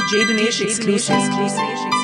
DJ Dinesh exclusive.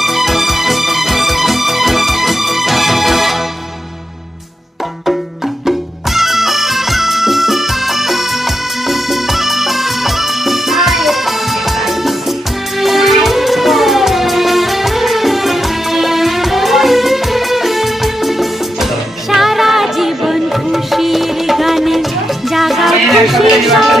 খুশি সব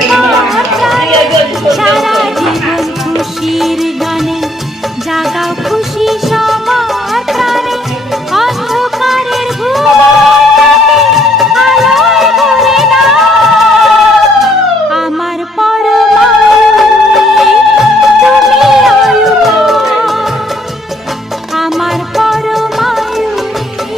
সারা জীবন খুশির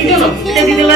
ভিডিও না এটা ভিডিও না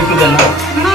একটু দেন না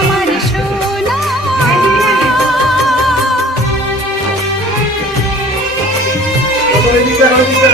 দিতে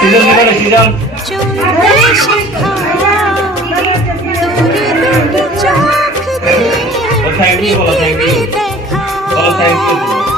সিজন দিবে সিজন থ্যাংক ইউ বলো থ্যাংক ইউ বলো থ্যাংক ইউ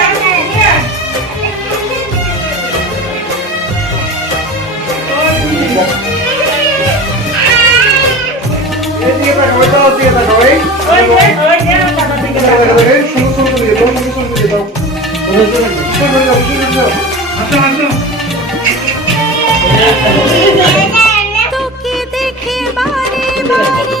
তোকে দেখে বারে বারে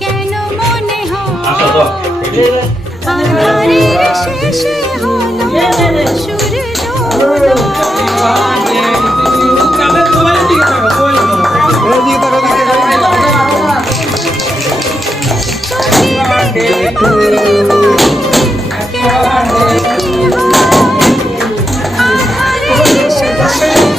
কেন মনে হয়? শেষে হলো সুর